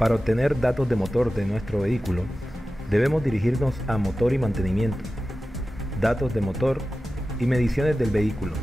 Para obtener datos de motor de nuestro vehículo, debemos dirigirnos a Motor y Mantenimiento, Datos de motor y mediciones del vehículo.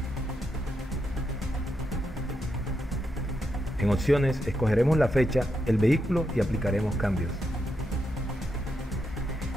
En opciones escogeremos la fecha, el vehículo y aplicaremos cambios.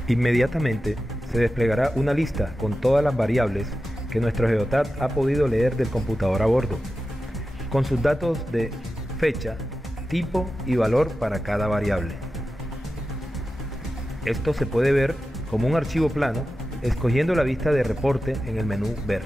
Inmediatamente se desplegará una lista con todas las variables que nuestro Geotat ha podido leer del computador a bordo, con sus datos de fecha, tipo y valor para cada variable. Esto se puede ver como un archivo plano escogiendo la vista de reporte en el menú Ver.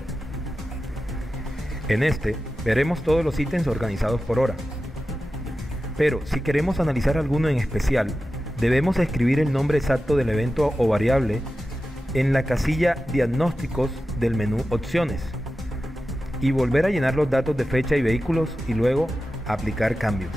En este veremos todos los ítems organizados por hora. Pero si queremos analizar alguno en especial, debemos escribir el nombre exacto del evento o variable en la casilla Diagnósticos del menú Opciones y volver a llenar los datos de fecha y vehículos y luego aplicar cambios.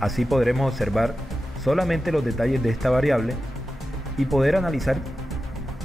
Así podremos observar solamente los detalles de esta variable y poder analizar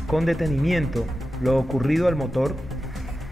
con detenimiento lo ocurrido al motor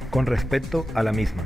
con respecto a la misma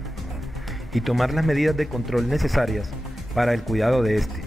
y tomar las medidas de control necesarias para el cuidado de este.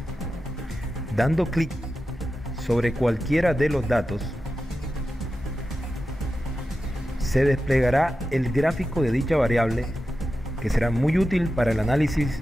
Dando clic sobre cualquiera de los datos, se desplegará el gráfico de dicha variable que será muy útil para el análisis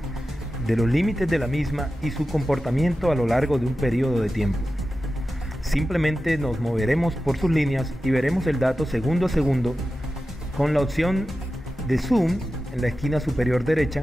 de los límites de la misma y su comportamiento a lo largo de un periodo de tiempo. Simplemente nos moveremos por sus líneas y veremos el dato segundo a segundo con la opción de zoom en la esquina superior derecha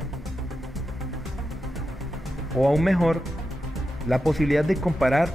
o aún mejor la posibilidad de comparar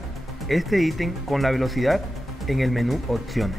este ítem con la velocidad en el menú opciones.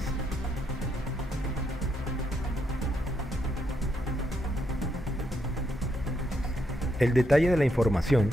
El detalle de la información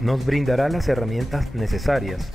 nos brindará las herramientas necesarias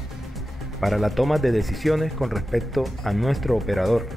para la toma de decisiones con respecto a nuestro operador,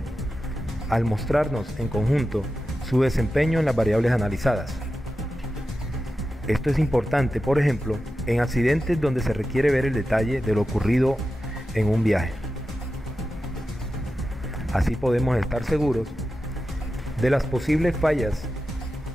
al mostrarnos en conjunto su desempeño en las variables analizadas. Esto es importante, por ejemplo, en accidentes donde se requiere ver el detalle de lo ocurrido en un viaje. Así podemos estar seguros de las posibles fallas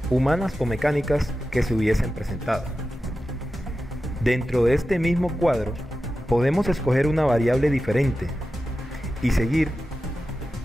humanas o mecánicas que se hubiesen presentado. Dentro de este mismo cuadro podemos escoger una variable diferente y seguir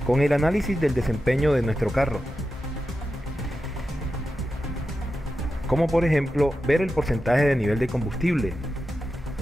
con el análisis del desempeño de nuestro carro. Como por ejemplo ver el porcentaje de nivel de combustible,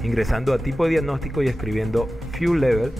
ingresando a tipo de diagnóstico y escribiendo Fuel Level.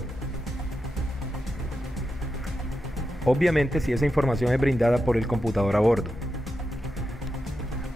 Obviamente si esa información es brindada por el computador a bordo.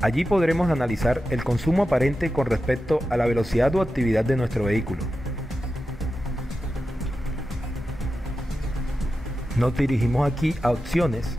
Allí podremos analizar el consumo aparente con respecto a la velocidad o actividad de nuestro vehículo. Nos dirigimos aquí a opciones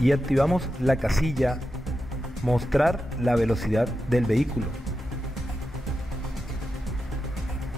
y activamos la casilla mostrar la velocidad del vehículo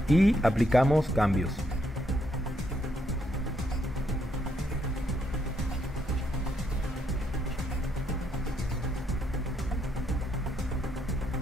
y aplicamos cambios.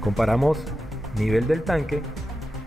Comparamos nivel del tanque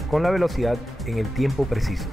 con la velocidad en el tiempo preciso.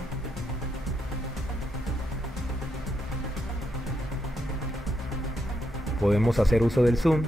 Podemos hacer uso del zoom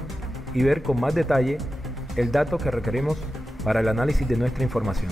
y ver con más detalle el dato que requerimos para el análisis de nuestra información.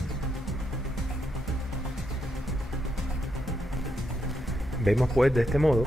Vemos pues de este modo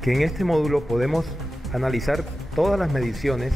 que en este módulo podemos analizar todas las mediciones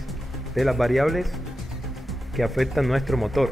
de las variables que afectan nuestro motor.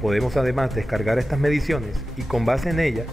Podemos además descargar estas mediciones y con base en ellas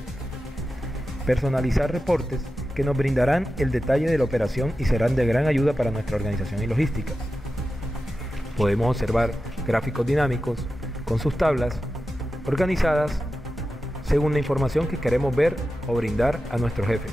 personalizar reportes que nos brindarán el detalle de la operación y serán de gran ayuda para nuestra organización y logística. Podemos observar gráficos dinámicos con sus tablas organizadas según la información que queremos ver o brindar a nuestros jefes.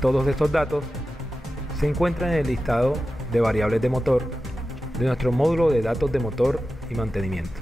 Todos estos datos se encuentran en el listado de variables de motor de nuestro módulo de datos de motor y mantenimiento.